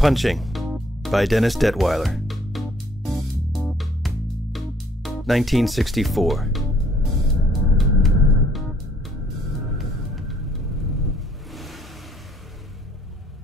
Punching by Dennis Detwiller. 1964.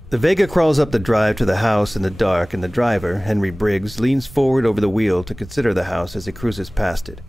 The Vega crawls up the drive to the house in the dark, and the driver, Henry Briggs, leans forward over the wheel to consider the house as he cruises past it.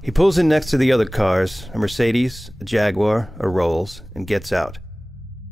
He pulls in next to the other cars a Mercedes, a Jaguar, a Rolls, and gets out.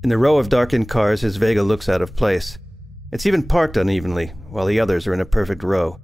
In the row of darkened cars, his Vega looks out of place. It's even parked unevenly, while the others are in a perfect row.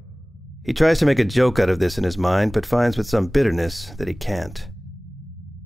He tries to make a joke out of this in his mind, but finds with some bitterness that he can't.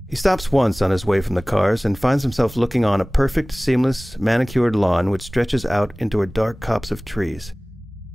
He stops once on his way from the cars and finds himself looking on a perfect, seamless, manicured lawn which stretches out into a dark copse of trees.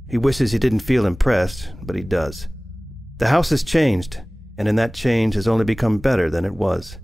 He wishes he didn't feel impressed, but he does. The house has changed, and in that change has only become better than it was.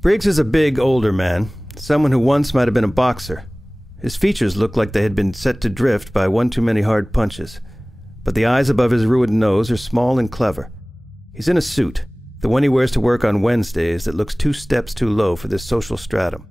Briggs is a big, older man, Someone who once might have been a boxer. His features look like they had been set to drift by one too many hard punches. But the eyes above his ruined nose are small and clever. He's in a suit, the one he wears to work on Wednesdays that looks two steps too low for this social stratum.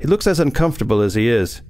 He looks as uncomfortable as he is.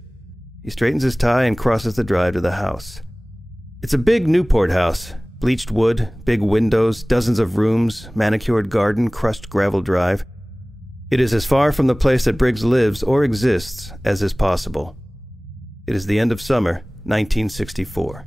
He straightens his tie and crosses the drive to the house. It's a big Newport house, bleached wood, big windows, dozens of rooms, manicured garden, crushed gravel drive. It is as far from the place that Briggs lives or exists as is possible. It is the end of summer, 1964.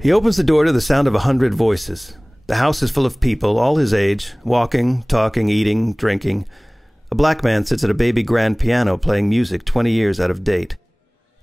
He opens the door to the sound of a hundred voices. The house is full of people, all his age, walking, talking, eating, drinking. A black man sits at a baby grand piano playing music 20 years out of date.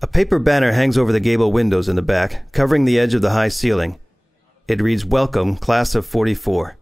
A paper banner hangs over the gable windows in the back, covering the edge of the high ceiling. It reads Welcome, Class of 44.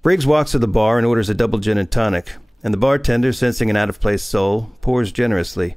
Briggs walks to the bar and orders a double gin and tonic, and the bartender, sensing an out of place soul, pours generously.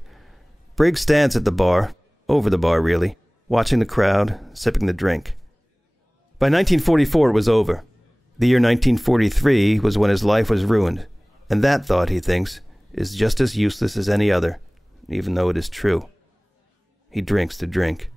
Briggs stands at the bar, over the bar really, watching the crowd, sipping the drink. By 1944 it was over. The year 1943 was when his life was ruined, and that thought, he thinks, is just as useless as any other, even though it is true. He drinks to drink.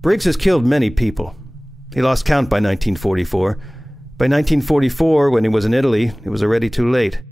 Briggs has killed many people, he lost count by 1944. By 1944, when he was in Italy, it was already too late,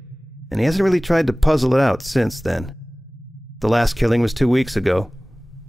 and he hasn't really tried to puzzle it out since then. The last killing was two weeks ago.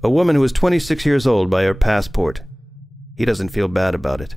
A woman who was 26 years old by her passport. He doesn't feel bad about it.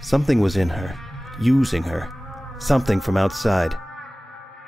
Something was in her, using her. Something from outside.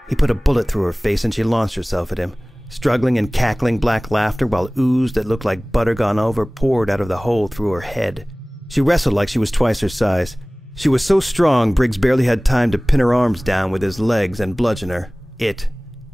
He put a bullet through her face and she launched herself at him struggling and cackling black laughter while ooze that looked like butter gone over poured out of the hole through her head. She wrestled like she was twice her size. She was so strong Briggs barely had time to pin her arms down with his legs and bludgeon her, it,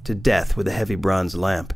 to death with a heavy bronze lamp.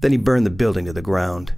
Then he burned the building to the ground.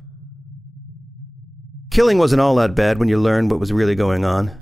Killing wasn't all that bad when you learned what was really going on.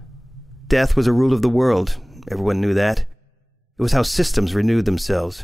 Death was a rule of the world. Everyone knew that. It was how systems renewed themselves.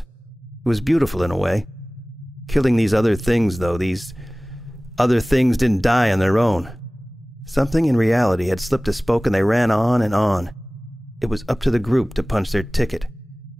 It was beautiful in a way. Killing these other things, though, these other things didn't die on their own. Something in reality had slipped a spoke and they ran on and on. It was up to the group to punch their ticket.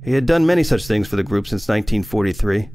He had done many such things for the group since 1943,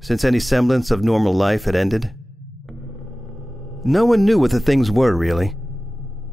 since any semblance of normal life had ended. No one knew what the things were, really.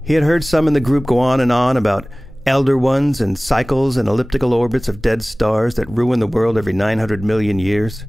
He had heard some in the group go on and on about elder ones and cycles and elliptical orbits of dead stars that ruin the world every 900 million years.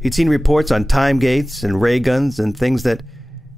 He'd seen reports on time gates and ray guns and things that,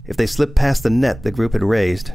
if they slipped past the net the group had raised,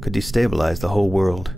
could destabilize the whole world.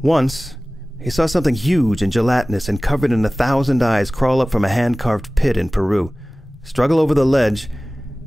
Once, he saw something huge and gelatinous and covered in a thousand eyes crawl up from a hand carved pit in Peru, struggle over the ledge,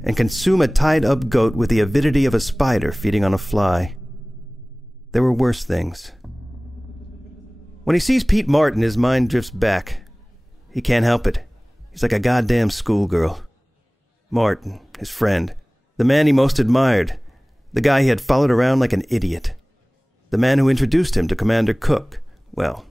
and consume a tied up goat with the avidity of a spider feeding on a fly. There were worse things. When he sees Pete Martin, his mind drifts back. He can't help it. He's like a goddamn schoolgirl. Martin, his friend, the man he most admired, the guy he had followed around like an idiot, the man who introduced him to Commander Cook, well,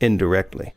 indirectly.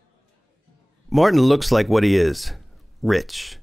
Martin looks like what he is rich.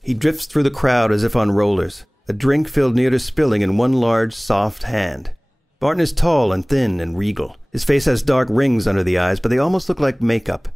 He drifts through the crowd as if on rollers, a drink filled near to spilling in one large, soft hand. Martin is tall and thin and regal. His face has dark rings under the eyes, but they almost look like makeup.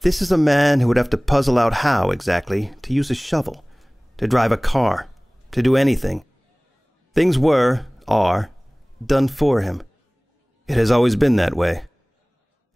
This is a man who would have to puzzle out how, exactly, to use a shovel, to drive a car, to do anything. Things were, are, done for him. It has always been that way.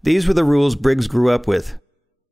These were the rules Briggs grew up with.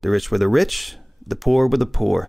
The rich were the rich, the poor were the poor.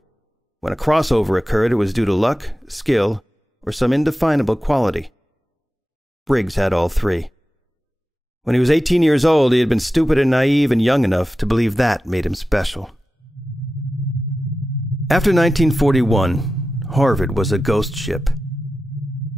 When a crossover occurred, it was due to luck, skill, or some indefinable quality. Briggs had all three. When he was 18 years old, he had been stupid and naive and young enough to believe that made him special. After 1941, Harvard was a ghost ship.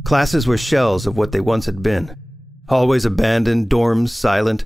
Classes were shells of what they once had been. Hallways abandoned, dorms silent,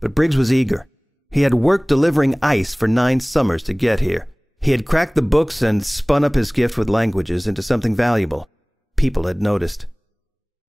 but Briggs was eager. He had worked delivering ice for nine summers to get here. He had cracked the books and spun up his gift with languages into something valuable. People had noticed.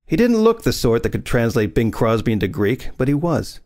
He didn't look the sort that could translate Bing Crosby into Greek, but he was.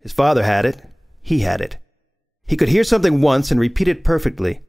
His father had it. He had it. He could hear something once and repeat it perfectly.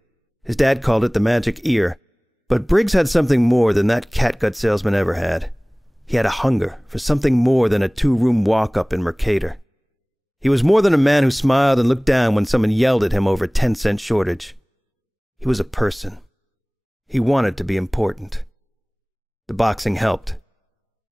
His dad called it the magic ear. But Briggs had something more than that catgut salesman ever had. He had a hunger for something more than a two-room walk-up in Mercator. He was more than a man who smiled and looked down when someone yelled at him over a ten-cent shortage. He was a person. He wanted to be important. The boxing helped.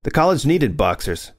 The college needed boxers,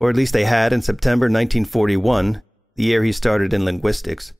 or at least they had in September 1941, the year he started in linguistics.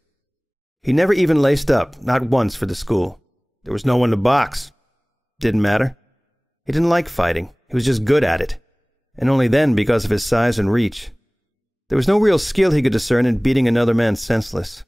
He never even laced up, not once for the school. There was no one to box. Didn't matter. He didn't like fighting. He was just good at it. And only then because of his size and reach. There was no real skill he could discern in beating another man senseless.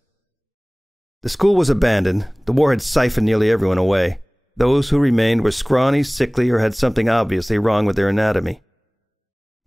The school was abandoned. The war had siphoned nearly everyone away. Those who remained were scrawny, sickly, or had something obviously wrong with their anatomy.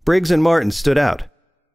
Briggs and Martin stood out.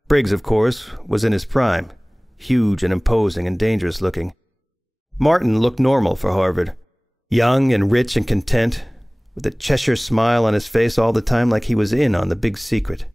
Briggs, of course, was in his prime, huge and imposing and dangerous looking. Martin looked normal for Harvard, young and rich and content, with a Cheshire smile on his face all the time like he was in on the big secret.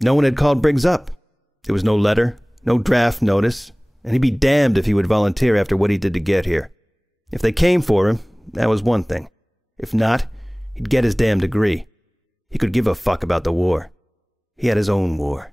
No one had called Briggs up. There was no letter, no draft notice, and he'd be damned if he would volunteer after what he did to get here. If they came for him, that was one thing. If not, he'd get his damn degree. He could give a fuck about the war. He had his own war.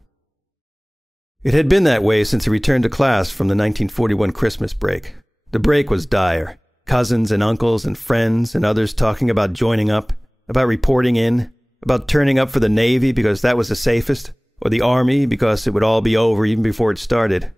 It had been that way since he returned to class from the 1941 Christmas break. The break was dire. Cousins and uncles and friends and others talking about joining up, about reporting in, about turning up for the Navy because that was the safest, or the Army because it would all be over even before it started,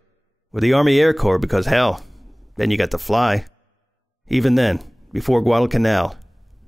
or the Army Air Corps because hell, then you got to fly. Even then, before Guadalcanal,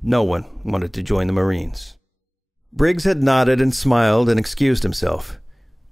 no one wanted to join the Marines. Briggs had nodded and smiled and excused himself.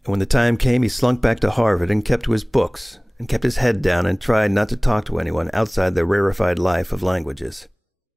And when the time came, he slunk back to Harvard and kept to his books, and kept his head down and tried not to talk to anyone outside the rarefied life of languages.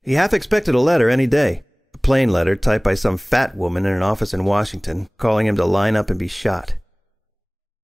He half expected a letter any day, a plain letter typed by some fat woman in an office in Washington, calling him to line up and be shot.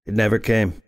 It never came.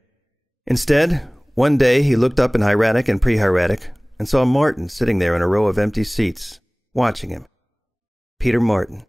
Instead, one day he looked up in hieratic and pre-hieratic and saw Martin sitting there in a row of empty seats, watching him. Peter Martin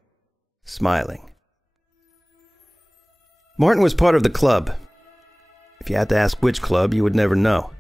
smiling. Martin was part of the club. If you had to ask which club, you would never know.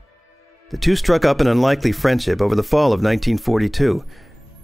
The two struck up an unlikely friendship over the fall of 1942,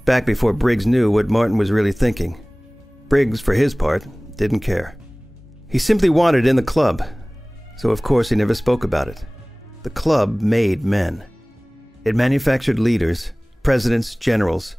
back before Briggs knew what Martin was really thinking. Briggs, for his part, didn't care. He simply wanted in the club, so of course he never spoke about it. The club made men. It manufactured leaders, presidents, generals,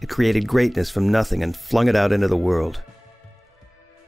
it created greatness from nothing and flung it out into the world.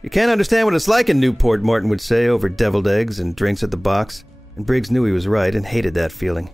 You can't understand what it's like in Newport, Martin would say over deviled eggs and drinks at the box, and Briggs knew he was right and hated that feeling.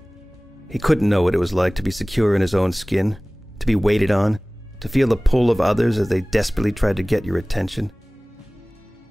He couldn't know what it was like to be secure in his own skin, to be waited on, to feel the pull of others as they desperately tried to get your attention.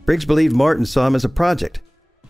Briggs believed Martin saw him as a project,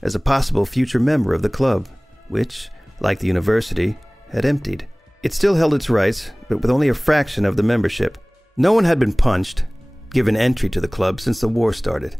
as a possible future member of the club, which, like the university, had emptied. It still held its rights, but with only a fraction of the membership. No one had been punched, given entry to the club since the war started.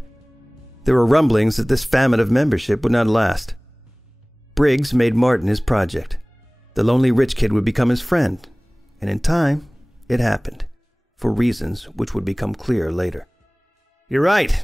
There were rumblings that this famine of membership would not last. Briggs made Martin his project. The lonely rich kid would become his friend, and in time, it happened, for reasons which would become clear later. You're right.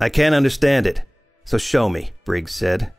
I can't understand it. So show me, Briggs said.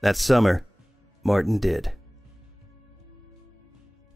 That summer, Martin did.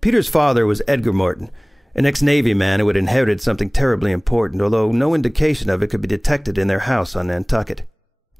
Peter's father was Edgar Martin, an ex-Navy man who had inherited something terribly important, although no indication of it could be detected in their house on Nantucket.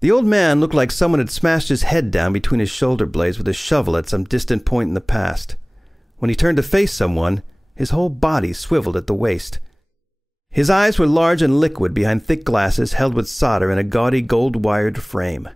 The old man looked like someone had smashed his head down between his shoulder blades with a shovel at some distant point in the past. When he turned to face someone, his whole body swiveled at the waist. His eyes were large and liquid behind thick glasses held with solder in a gaudy gold-wired frame.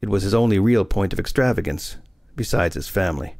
It was his only real point of extravagance, besides his family.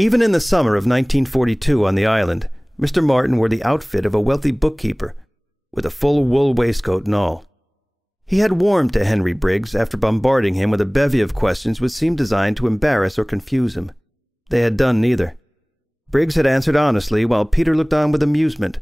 Even in the summer of 1942 on the island, Mr. Martin wore the outfit of a wealthy bookkeeper, with a full wool waistcoat and all. He had warmed to Henry Briggs after bombarding him with a bevy of questions which seemed designed to embarrass or confuse him. They had done neither. Briggs had answered honestly, while Peter looked on with amusement,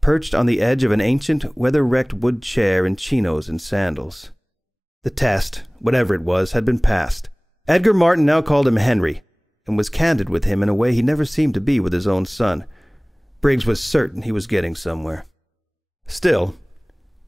perched on the edge of an ancient, weather-wrecked wood chair in chinos and sandals. The test, whatever it was, had been passed. Edgar Martin now called him Henry, and was candid with him in a way he never seemed to be with his own son. Briggs was certain he was getting somewhere. Still,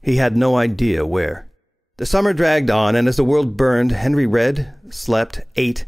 he had no idea where. The summer dragged on, and as the world burned, Henry read, slept, ate,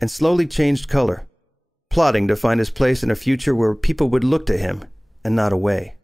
and slowly changed color, plotting to find his place in a future where people would look to him and not away.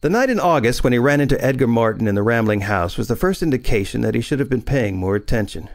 The night in August when he ran into Edgar Martin in the rambling house was the first indication that he should have been paying more attention.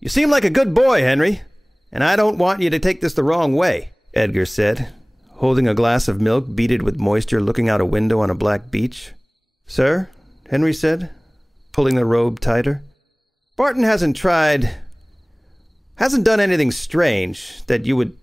You seem like a good boy, Henry, and I don't want you to take this the wrong way, Edgar said, holding a glass of milk beaded with moisture looking out a window on a black beach. Sir, Henry said, pulling the robe tighter. Barton hasn't tried. hasn't done anything strange that you would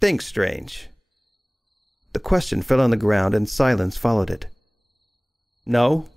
think strange. The question fell on the ground and silence followed it. No,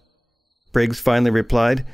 Briggs finally replied,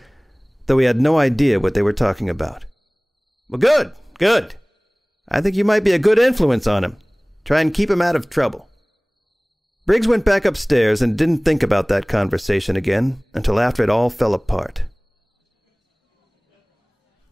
though he had no idea what they were talking about. Well, good, good. I think you might be a good influence on him. Try and keep him out of trouble. Briggs went back upstairs and didn't think about that conversation again until after it all fell apart.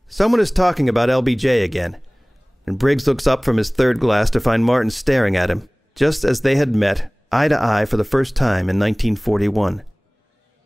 Someone is talking about LBJ again, and Briggs looks up from his third glass to find Martin staring at him, just as they had met, eye to eye for the first time in 1941.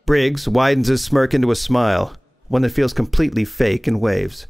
Briggs widens his smirk into a smile, one that feels completely fake, and waves.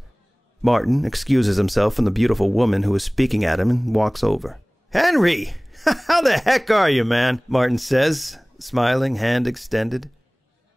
Martin excuses himself from the beautiful woman who is speaking at him and walks over. Henry! How the heck are you, man? Martin says, smiling, hand extended.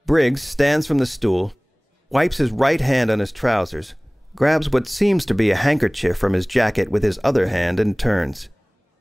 Briggs stands from the stool, wipes his right hand on his trousers, grabs what seems to be a handkerchief from his jacket with his other hand, and turns.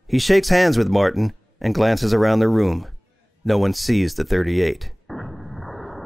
He shakes hands with Martin and glances around the room. No one sees the 38.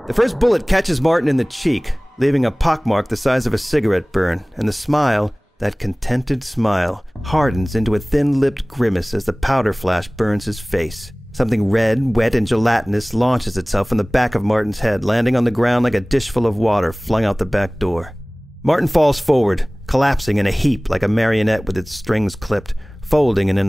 The first bullet catches Martin in the cheek, leaving a pockmark the size of a cigarette burn, and the smile that contented smile hardens into a thin-lipped grimace as the powder flash burns his face. Something red, wet, and gelatinous launches itself from the back of Martin's head, landing on the ground like a dishful of water flung out the back door. Martin falls forward, collapsing in a heap like a marionette with its strings clipped, folding in an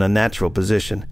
unnatural position.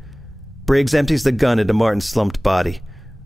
Briggs empties the gun into Martin's slumped body.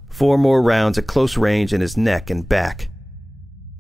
Four more rounds at close range in his neck and back.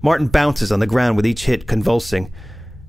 Martin bounces on the ground with each hit convulsing,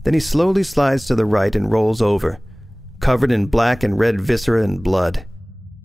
then he slowly slides to the right and rolls over, covered in black and red viscera and blood.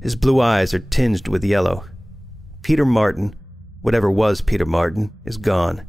His blue eyes are tinged with yellow. Peter Martin, whatever was Peter Martin, is gone.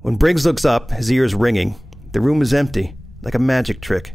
When Briggs looks up, his ears ringing, the room is empty, like a magic trick.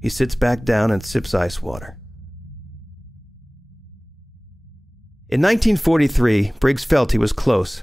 He sits back down and sips ice water. In 1943, Briggs felt he was close.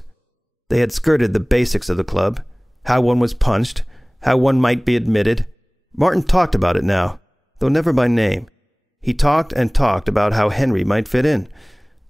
They had skirted the basics of the club, how one was punched, how one might be admitted. Martin talked about it now, though never by name. He talked and talked about how Henry might fit in,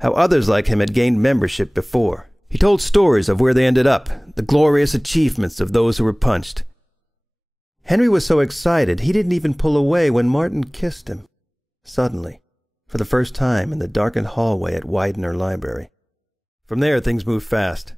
how others like him had gained membership before. He told stories of where they ended up, the glorious achievements of those who were punched. Henry was so excited he didn't even pull away when Martin kissed him, suddenly, for the first time in the darkened hallway at Widener Library. From there things moved fast.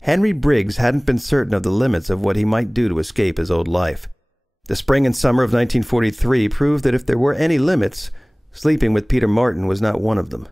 Henry Briggs hadn't been certain of the limits of what he might do to escape his old life. The spring and summer of 1943 proved that if there were any limits, sleeping with Peter Martin was not one of them.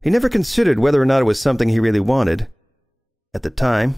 He never considered whether or not it was something he really wanted. At the time,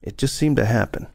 it just seemed to happen.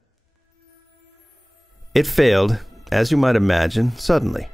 It failed, as you might imagine, suddenly.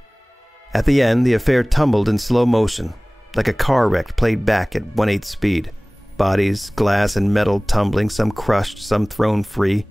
At the end, the affair tumbled in slow motion, like a car wreck played back at one-eighth speed bodies, glass and metal tumbling, some crushed, some thrown free.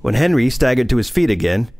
When Henry staggered to his feet again,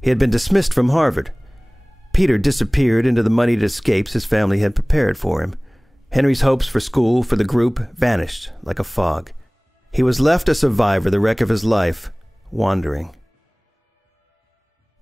he had been dismissed from Harvard. Peter disappeared into the moneyed escapes his family had prepared for him. Henry's hopes for school, for the group, vanished like a fog. He was left a survivor, the wreck of his life, wandering.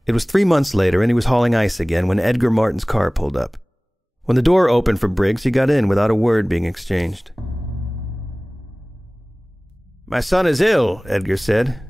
It was three months later, and he was hauling ice again when Edgar Martin's car pulled up. When the door opened for Briggs, he got in without a word being exchanged. My son is ill, Edgar said.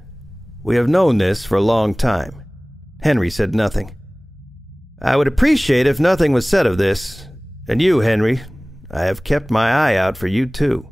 We have known this for a long time. Henry said nothing. I would appreciate if nothing was said of this. And you, Henry, I have kept my eye out for you too.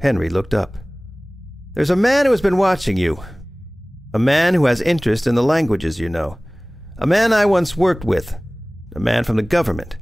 Henry looked up. There's a man who has been watching you. A man who has interest in the languages you know. A man I once worked with. A man from the government.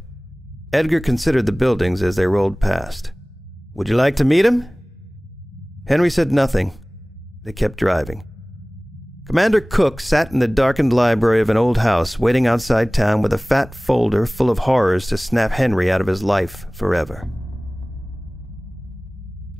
Edgar considered the buildings as they rolled past. Would you like to meet him? Henry said nothing. They kept driving. Commander Cook sat in the darkened library of an old house, waiting outside town with a fat folder full of horrors to snap Henry out of his life forever.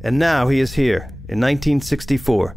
And now he is here, in 1964,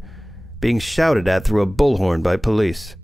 being shouted at through a bullhorn by police.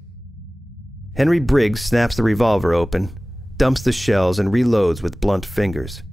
Henry Briggs snaps the revolver open, dumps the shells, and reloads with blunt fingers.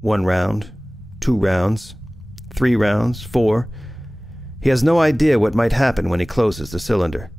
One round, two rounds, three rounds, four. He has no idea what might happen when he closes the cylinder.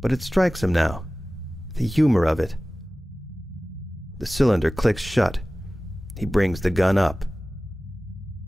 But it strikes him now. The humor of it. The cylinder clicks shut. He brings the gun up.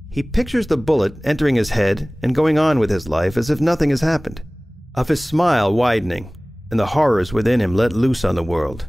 He pictures the bullet entering his head and going on with his life as if nothing has happened, of his smile widening, and the horrors within him let loose on the world.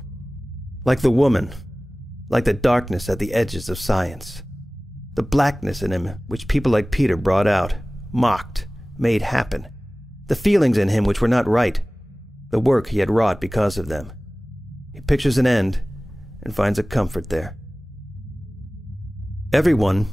Like the woman, like the darkness at the edges of science, the blackness in him which people like Peter brought out, mocked, made happen, the feelings in him which were not right, the work he had wrought because of them. He pictures an end and finds a comfort there. Everyone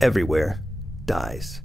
everywhere dies.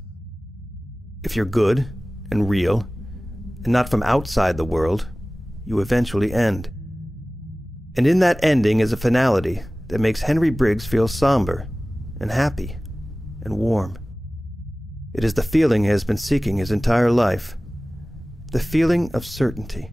If you're good and real, and not from outside the world, you eventually end. And in that ending is a finality that makes Henry Briggs feel somber and happy and warm. It is the feeling he has been seeking his entire life the feeling of certainty.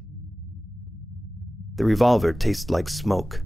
The revolver tastes like smoke,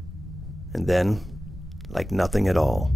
and then like nothing at all.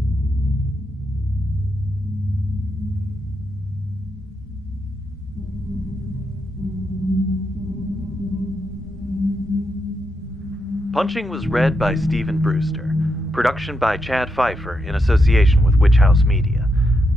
Punching was read by Stephen Brewster. Production by Chad Pfeiffer in association with Witch House Media.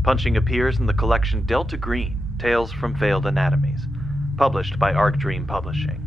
Punching appears in the collection Delta Green Tales from Failed Anatomies, published by Arc Dream Publishing.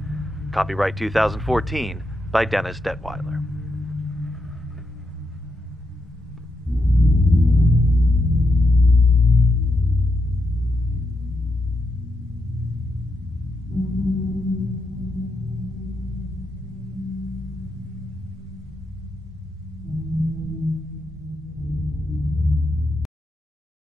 Copyright 2014 by Dennis Detwiller.